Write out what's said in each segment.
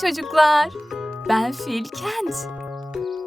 çocuklar. Ben Fil Kent.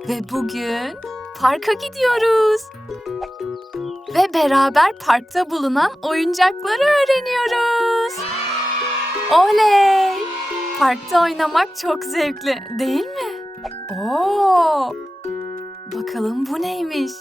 Ve bugün parka gidiyoruz. Ve beraber parkta bulunan oyuncakları öğreniyoruz. Oley! Parkta oynamak çok zevkli, değil mi? Oo! Bakalım bu neymiş?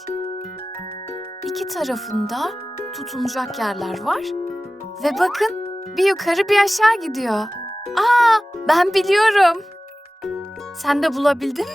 İki tarafında tutunacak yerler var. Ve bakın bir yukarı bir aşağı gidiyor. Aa, ben biliyorum. Sen de bulabildin mi?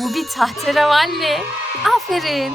Bu bir tahterevalli. Aferin.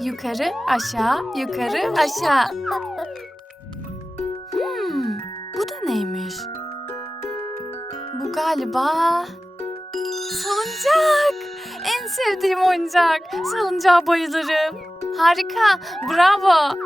Yukarı, aşağı, yukarı, aşağı. Hmm, bu da neymiş? Bu galiba salıncak. En sevdiğim oyuncak. Salıncağa bayılırım. Harika, bravo.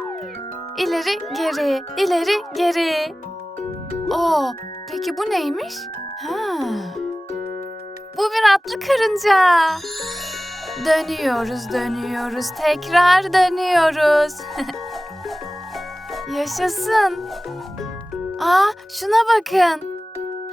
İleri, geri, ileri, geri. Oo, peki bu neymiş? Ha. Bu bir atlı karınca. Dönüyoruz, dönüyoruz, tekrar dönüyoruz. Yaşasın. Aa, şuna bakın.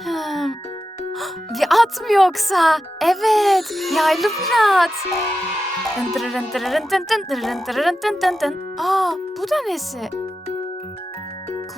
Hmm. Bir at mı yoksa? Evet, yaylı bir at. Aa, bu da nesi?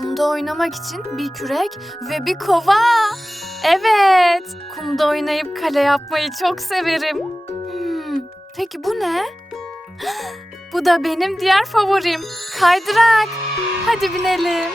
Kumda oynamak için bir kürek ve bir kova. Evet, kumda oynayıp kale yapmayı çok severim. Hmm, peki bu ne? Bu da benim diğer favorim. Kaydırak. Hadi binelim.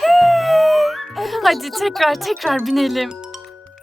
Hey! Hadi tekrar tekrar binelim.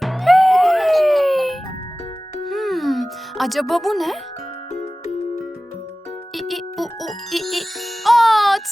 Hey! Hmm, acaba bu ne?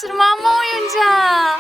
Tırmanma oyuncağı.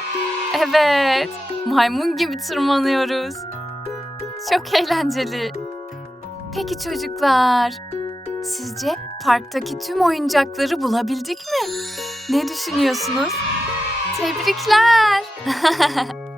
Evet, maymun gibi tırmanıyoruz. Çok eğlenceli. Peki çocuklar, sizce parktaki tüm oyuncakları bulabildik mi? Ne düşünüyorsunuz? Tebrikler.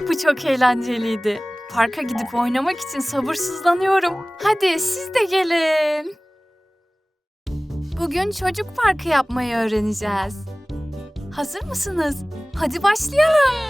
Bu çok eğlenceliydi. Parka gidip oynamak için sabırsızlanıyorum. Hadi siz de gelin. Bugün çocuk parkı yapmayı öğreneceğiz. Hazır mısınız? Hadi başlayalım.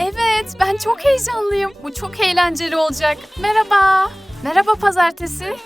Evet, ben çok heyecanlıyım. Bu çok eğlenceli olacak. Merhaba. Merhaba pazartesi.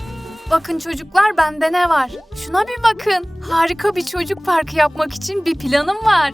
Bakın çocuklar bende ne var? Şuna bir bakın. Harika bir çocuk parkı yapmak için bir planım var.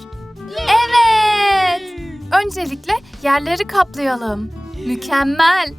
Evet. Öncelikle yerleri kaplayalım. Mükemmel.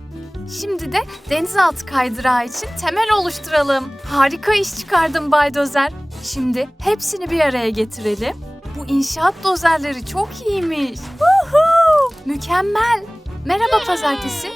Şimdi de denizaltı kaydırağı için temel oluşturalım. Harika iş çıkardım Bay Dozer. Şimdi hepsini bir araya getirelim. Bu inşaat dozerleri çok iyiymiş. Woohoo! Mükemmel. Merhaba pazartesi.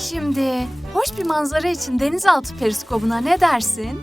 Şimdi hoş bir manzara için denizaltı periskobuna ne dersin?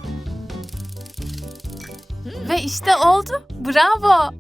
Ve işte oldu. Bravo.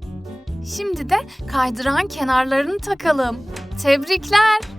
Şimdi de kaydırağın kenarlarını takalım. Tebrikler.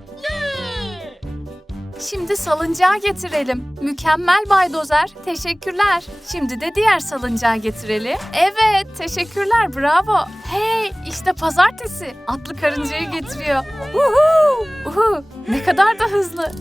Şimdi salıncağı getirelim. Mükemmel Bay Dozer. Teşekkürler. Şimdi de diğer salıncağı getirelim. Evet, teşekkürler. Bravo. Hey, işte pazartesi. Atlı karıncayı getiriyor. Uhu! Uhu! Ne kadar da hızlı.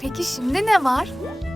Peki şimdi ne var?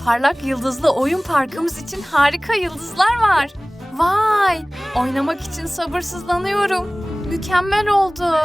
Parlak yıldızlı oyun parkımız için harika yıldızlar var. Vay! Oynamak için sabırsızlanıyorum. Mükemmel oldu.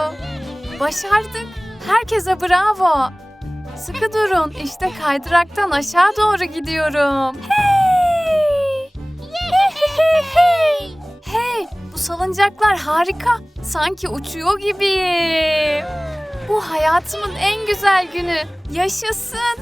Başardık. Herkese bravo. Sıkı durun. İşte kaydıraktan aşağı doğru gidiyorum. Hey! Hey, hey! Hey, bu salıncaklar harika. Sanki uçuyor gibiyim. Bu hayatımın en güzel günü. Yaşasın.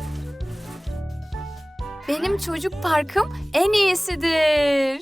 Benim çocuk parkım en iyisidir.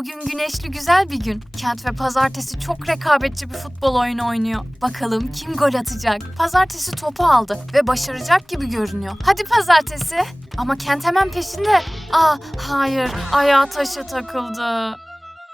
Bugün güneşli güzel bir gün. Kent ve Pazartesi çok rekabetçi bir futbol oyunu oynuyor. Bakalım kim gol atacak? Pazartesi topu aldı ve başaracak gibi görünüyor. Hadi Pazartesi. Ama Kent hemen peşinde. Aa hayır ayağı taşa takıldı.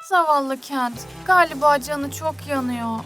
Zavallı Kent. Galiba canı çok yanıyor.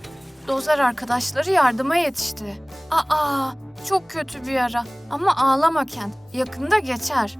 Dozer arkadaşları yardıma yetişti. Aa çok kötü bir yara. Ama ağlama Kent. Yakında geçer.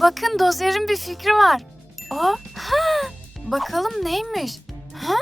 Bakın Dozer'in bir fikri var. Aa, ha, bakalım neymiş? Ha?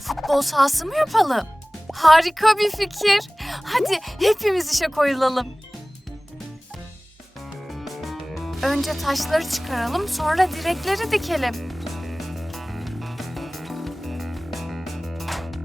Futbol sahası mı yapalım? Harika bir fikir. Hadi hepimiz işe koyulalım. Önce taşları çıkaralım, sonra direkleri dikelim.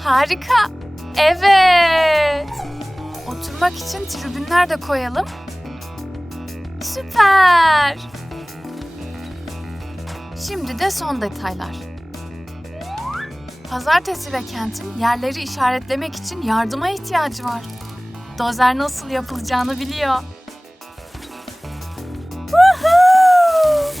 Harika. Evet. Oturmak için tribünler de koyalım. Süper. Şimdi de son detaylar. Pazartesi ve kentin yerleri işaretlemek için yardıma ihtiyacı var. Dozer nasıl yapılacağını biliyor.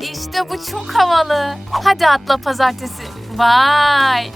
İşte bu çok havalı. Hadi atla pazartesi. Vay!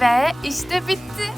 Ve işte bitti.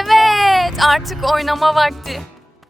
Evet, artık oynama vakti.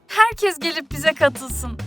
Herkes gelip bize katılsın.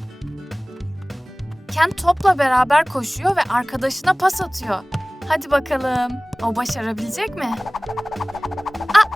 Ken topla beraber koşuyor ve arkadaşına pas atıyor. Hadi bakalım. O başarabilecek mi?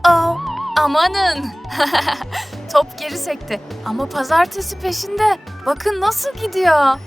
Aa, amanın. Top geri sekti ama pazartesi peşinde. Bakın nasıl gidiyor.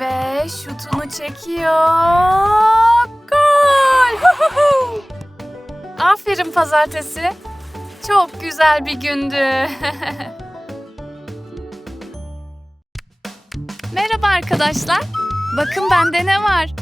Ve şutunu çekiyor. Gol! Aferin pazartesi. Çok güzel bir gündü. arkadaşlar. Bakın bende ne var?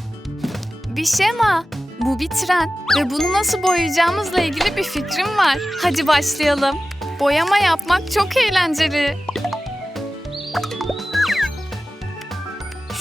Bir şema. Bu bir tren ve bunu nasıl boyayacağımızla ilgili bir fikrim var. Hadi başlayalım. Boyama yapmak çok eğlenceli.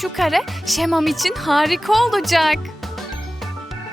Şu kare şemam için harika olacak.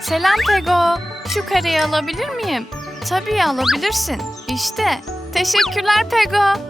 Selam Pego. Şu kareyi alabilir miyim? Tabii alabilirsin. İşte. Teşekkürler Pego.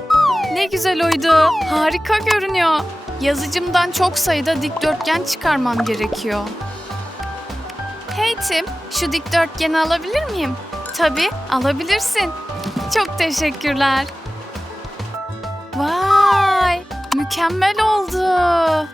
Ne güzel oydu. Harika görünüyor. Yazıcımdan çok sayıda dikdörtgen çıkarmam gerekiyor. Hey Tim, şu dikdörtgeni alabilir miyim? Tabii, alabilirsin. Çok teşekkürler. Vay, mükemmel oldu.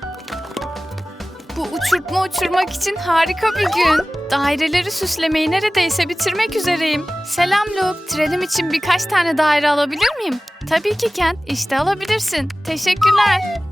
Bu uçurtma uçurmak için harika bir gün. Daireleri süslemeyi neredeyse bitirmek üzereyim. Selam Luke, trenim için birkaç tane daire alabilir miyim? Tabii ki Kent, işte alabilirsin. Teşekkürler.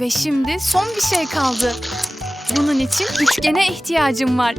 Ve şimdi son bir şey kaldı. Bunun için üçgene ihtiyacım var.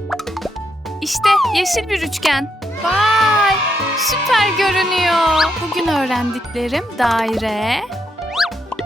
İşte yeşil bir üçgen. Vay! Süper görünüyor. Bugün öğrendiklerim daire,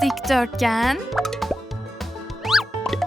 dikdörtgen,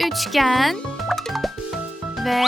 üçgen ve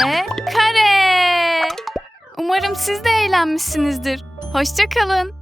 kare. Umarım siz de eğlenmişsinizdir. Hoşçakalın.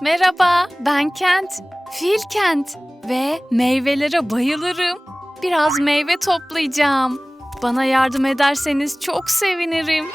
Merhaba, ben Kent. Fil Kent ve meyvelere bayılırım. Biraz meyve toplayacağım. Bana yardım ederseniz çok sevinirim.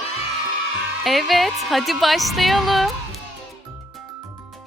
Evet, hadi başlayalım.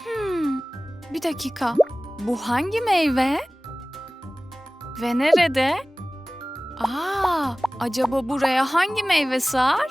Hmm, bir dakika. Bu hangi meyve? Ve nerede? Aa, acaba buraya hangi meyve sığar?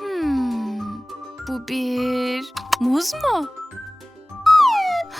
Hmm, bu bir muz mu?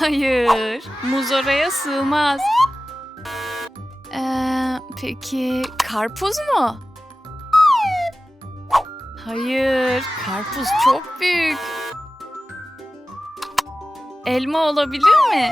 Hayır, muz oraya sığmaz. Ee, peki karpuz mu? Hayır, karpuz çok büyük. Elma olabilir mi?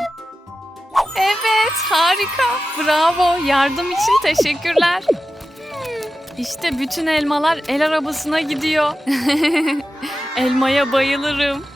Evet, harika. Bravo, yardım için teşekkürler. İşte bütün elmalar el arabasına gidiyor. Elmaya bayılırım.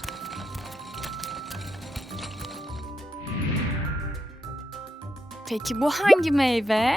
Peki bu hangi meyve?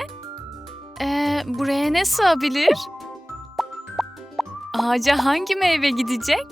Ee, buraya ne sığabilir? Ağaca hangi meyve gidecek?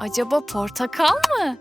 Acaba portakal mı?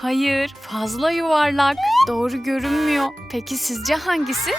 Hayır, fazla yuvarlak. Doğru görünmüyor. Peki sizce hangisi?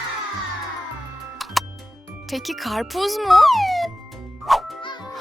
Peki karpuz mu?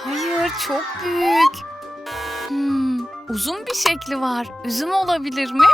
Hayır, çok büyük. Hmm, uzun bir şekli var. Üzüm olabilir mi?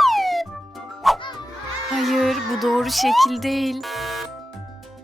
Bu doğru şekil değil.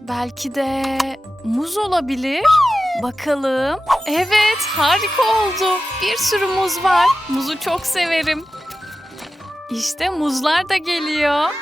Belki de muz olabilir. Bakalım. Evet, harika oldu. Bir sürü muz var. Muzu çok severim. İşte muzlar da geliyor.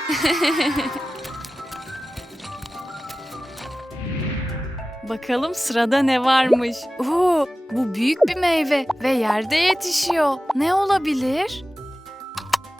Bakalım sırada ne varmış. Oo, bu büyük bir meyve ve yerde yetişiyor. Ne olabilir?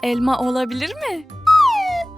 Elma olabilir mi?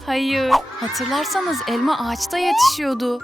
Hayır. Hatırlarsanız elma ağaçta yetişiyordu.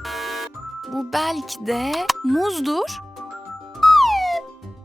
Bu belki de muzdur.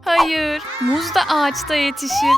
Hayır, muz da ağaçta yetişir.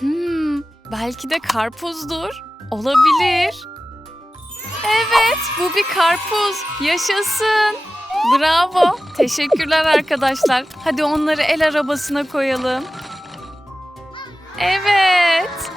Hmm, belki de karpuzdur. Olabilir. Evet, bu bir karpuz. Yaşasın. Bravo. Teşekkürler arkadaşlar. Hadi onları el arabasına koyalım. Evet.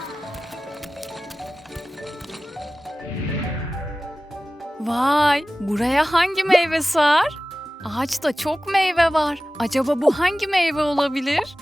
Vay, buraya hangi meyve sığar? Ağaçta çok meyve var. Acaba bu hangi meyve olabilir?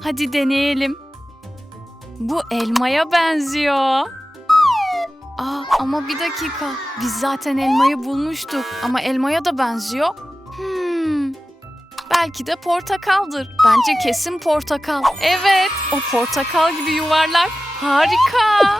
Hadi deneyelim. Bu elmaya benziyor. Aa, ama bir dakika. Biz zaten elmayı bulmuştuk ama elmaya da benziyor. Hmm. Belki de portakaldır. Bence kesin portakal. Evet, o portakal gibi yuvarlak. Harika.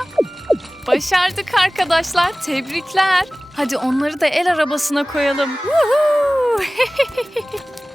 Başardık arkadaşlar. Tebrikler. Hadi onları da el arabasına koyalım.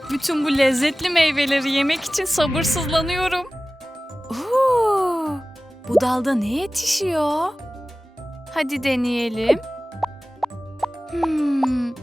Bütün bu lezzetli meyveleri yemek için sabırsızlanıyorum. Oo, bu dalda ne yetişiyor? Hadi deneyelim. Hmm.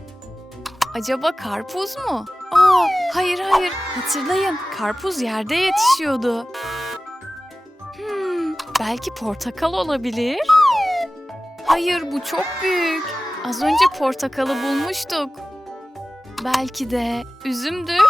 Acaba karpuz mu? Aa, hayır hayır. Hatırlayın, karpuz yerde yetişiyordu. Hmm, belki portakal olabilir. Hayır, bu çok büyük. Az önce portakalı bulmuştuk. Belki de üzümdür.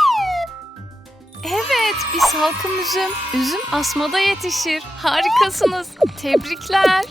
Evet, bir salkım üzüm. Üzüm asmada yetişir. Harikasınız. Tebrikler.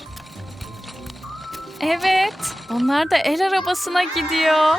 Evet, onlar da el arabasına gidiyor.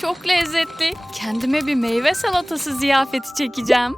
Çok lezzetli. Kendime bir meyve salatası ziyafeti çekeceğim.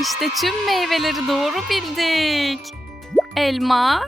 İşte tüm meyveleri doğru bildik. Elma,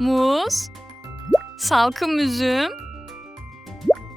muz, salkım üzüm,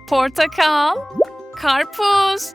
portakal, karpuz.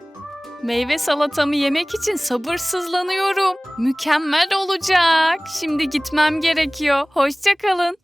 Meyve salatamı yemek için sabırsızlanıyorum. Mükemmel olacak. Şimdi gitmem gerekiyor. Hoşçakalın.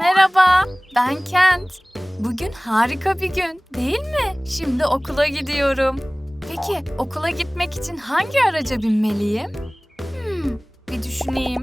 Merhaba, ben Kent. Bugün harika bir gün, değil mi? Şimdi okula gidiyorum. Peki, okula gitmek için hangi araca binmeliyim? Hmm, bir düşüneyim.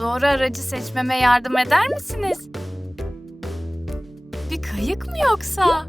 Doğru aracı seçmeme yardım eder misiniz? Bir kayık mı yoksa?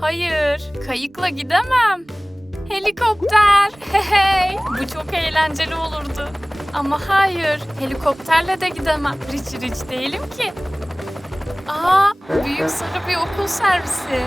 Hayır, kayıkla gidemem. Helikopter. Hey, bu çok eğlenceli olurdu. Ama hayır, helikopterle de gidemem. Rich rich değilim ki. Aa, büyük sarı bir okul servisi.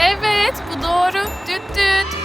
Evet, bu doğru. Düt düt.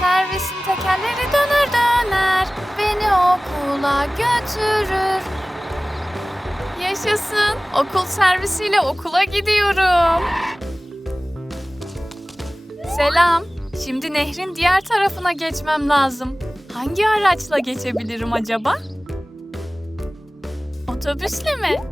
Servisin tekerleri döner döner. Beni okula götürür. Yaşasın. Okul servisiyle okula gidiyorum. Selam. Şimdi nehrin diğer tarafına geçmem lazım. Hangi araçla geçebilirim acaba? Otobüsle mi?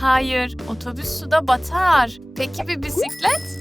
Hayır, otobüs suda batar. Peki bir bisiklet?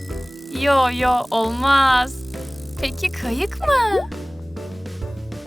Yo yo olmaz. Peki kayık mı?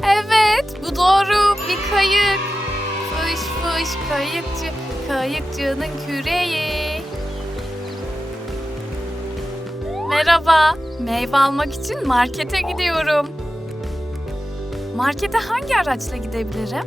Evet, bu doğru. Bir kayık. Fış fış kayıkçı, kayıkçının küreği. Merhaba, meyve almak için markete gidiyorum. Markete hangi araçla gidebilirim?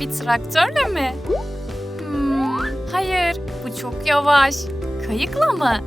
Bir traktörle mi? Hmm, hayır, bu çok yavaş. Kayıkla mı?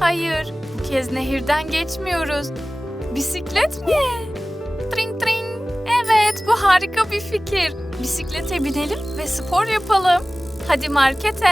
Hayır, bu kez nehirden geçmiyoruz. Bisiklet mi? Tring tring. Evet, bu harika bir fikir. Bisiklete binelim ve spor yapalım. Hadi markete.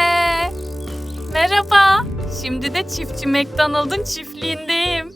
Merhaba. Şimdi de çiftçi McDonald'ın çiftliğindeyim.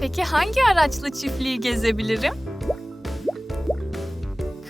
Peki hangi araçla çiftliği gezebilirim?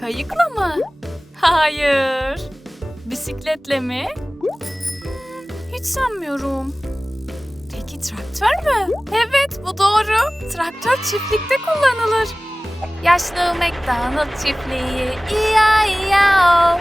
Kayıkla mı? Hayır. Bisikletle mi? Hiç sanmıyorum. Traktör mü? Evet bu doğru. Traktör çiftlikte kullanılır. Yaşlı McDonald çiftliği. İya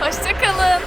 Hoşçakalın.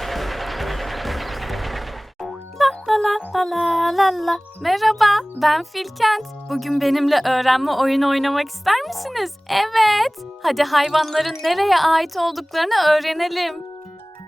La la la la la la. Merhaba, ben Filkent. Bugün benimle öğrenme oyunu oynamak ister misiniz? Evet. Hadi hayvanların nereye ait olduklarını öğrenelim.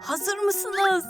Hazır mısınız?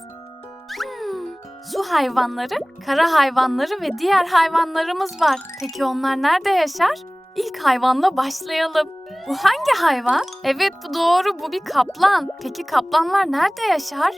Su hayvanları, kara hayvanları ve diğer hayvanlarımız var. Peki onlar nerede yaşar? İlk hayvanla başlayalım. Bu hangi hayvan? Evet bu doğru bu bir kaplan. Peki kaplanlar nerede yaşar?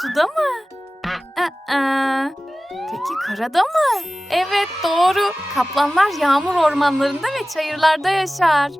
Suda mı? Aa, Peki karada mı? Evet doğru. Kaplanlar yağmur ormanlarında ve çayırlarda yaşar.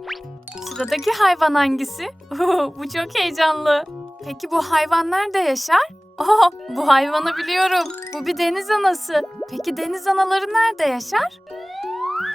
sıradaki hayvan hangisi? Bu çok heyecanlı. Peki bu hayvan nerede yaşar? Oh, bu hayvanı biliyorum. Bu bir deniz anası. Peki deniz anaları nerede yaşar?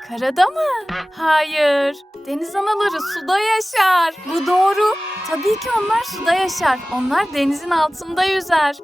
Karada mı? Hayır. Deniz anaları suda yaşar. Bu doğru. Tabii ki onlar suda yaşar. Onlar denizin altında yüzer.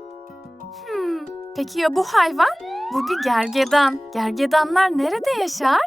Hmm, peki ya bu hayvan? Bu bir gergedan. Gergedanlar nerede yaşar?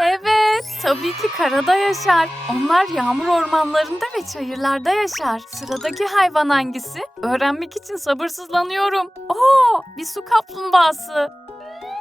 Evet, tabii ki karada yaşar. Onlar yağmur ormanlarında ve çayırlarda yaşar. Sıradaki hayvan hangisi? Öğrenmek için sabırsızlanıyorum. Oo, bir su kaplumbağası.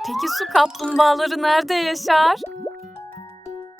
Peki su kaplumbağaları nerede yaşar?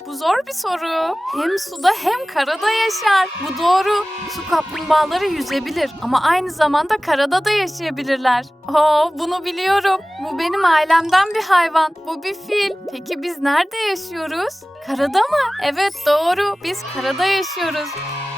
Bu zor bir soru. Hem suda hem karada yaşar. Bu doğru. Su kaplumbağaları yüzebilir ama aynı zamanda karada da yaşayabilirler. Oo, bunu biliyorum. Bu benim ailemden bir hayvan. Bu bir fil. Peki biz nerede yaşıyoruz? Karada mı? Evet doğru. Biz karada yaşıyoruz.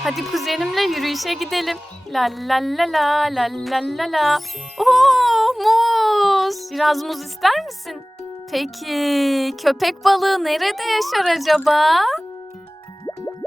Hadi kuzenimle yürüyüşe gidelim. La la la la la la la la. Oo, muz. Biraz muz ister misin? Peki köpek balığı nerede yaşar acaba?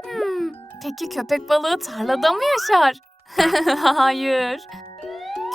Hmm, peki köpek balığı tarlada mı yaşar? Hayır.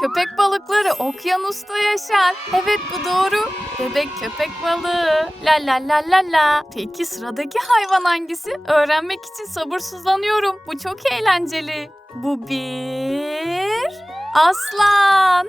Köpek balıkları okyanusta yaşar. Evet bu doğru. Bebek köpek balığı. La la la la la. Peki sıradaki hayvan hangisi? Öğrenmek için sabırsızlanıyorum. Bu çok eğlenceli. Bu bir aslan.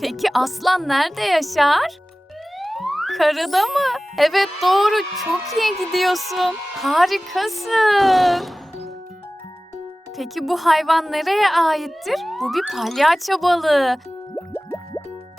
Peki aslan nerede yaşar? Karada mı? Evet doğru. Çok iyi gidiyorsun. Harikasın. Peki bu hayvan nereye aittir? Bu bir palyaço balığı.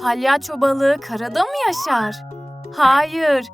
Palyaço balığı karada mı yaşar? Hayır.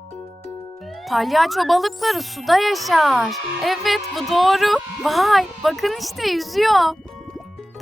Palyaço balıkları suda yaşar. Evet bu doğru. Vay bakın işte yüzüyor.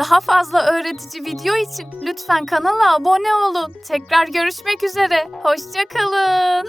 Daha fazla öğretici video için lütfen kanala abone olun. Tekrar görüşmek üzere. Hoşçakalın.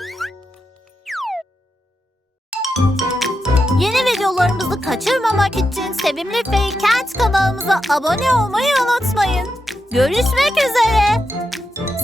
Yeni videolarımızı kaçırmamak için Sevimli Faykent kanalımıza abone olmayı unutmayın. Görüşmek üzere.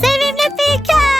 Sevimli Faykent.